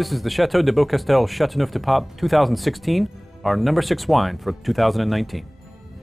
This is the Chateau de Beaucastel Chateauneuf du Pape 2016, our number six wine for 2019.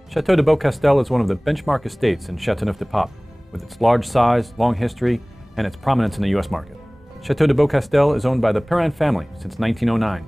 Chateau de Beaucastel is one of the benchmark estates in Chateauneuf du Pape, with its large size, long history, and its prominence in the U.S. market. Chateau de Beaucastel is owned by the Perrin family since 1909,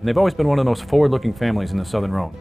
and they've always been one of the most forward-looking families in the Southern Rhone.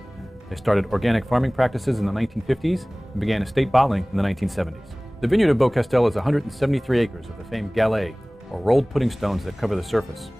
They started organic farming practices in the 1950s and began estate bottling in the 1970s. The vineyard of Beaucastel is 173 acres of the famed galets, or rolled pudding stones that cover the surface.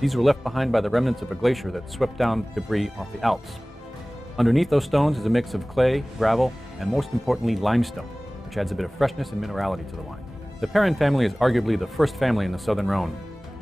These were left behind by the remnants of a glacier that swept down debris off the Alps. Underneath those stones is a mix of clay, gravel, and most importantly, limestone, which adds a bit of freshness and minerality to the wine. The Perrin family is arguably the first family in the Southern Rhone.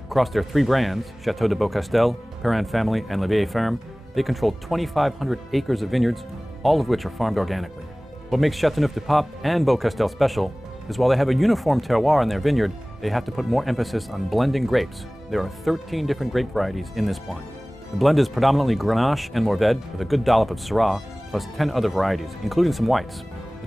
Across their three brands, Chateau de Beaucastel, Perrin family, and La Vieille Ferme, they control 2,500 acres of vineyards, all of which are farmed organically. What makes Châteauneuf-du-Pape and Beaucastel special is while they have a uniform terroir in their vineyard, they have to put more emphasis on blending grapes. There are 13 different grape varieties in this wine. The blend is predominantly Grenache and Mourvedre with a good dollop of Syrah, plus 10 other varieties, including some whites. The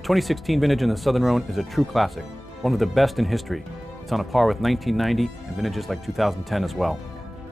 2016 vintage in the Southern Rhone is a true classic, one of the best in history. It's on a par with 1990 and vintages like 2010 as well.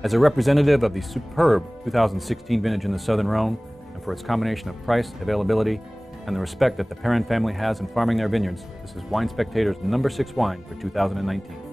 As a representative of the superb 2016 vintage in the Southern Rhone, and for its combination of price, availability, and the respect that the Perrin family has in farming their vineyards, this is Wine Spectator's number six wine for 2019.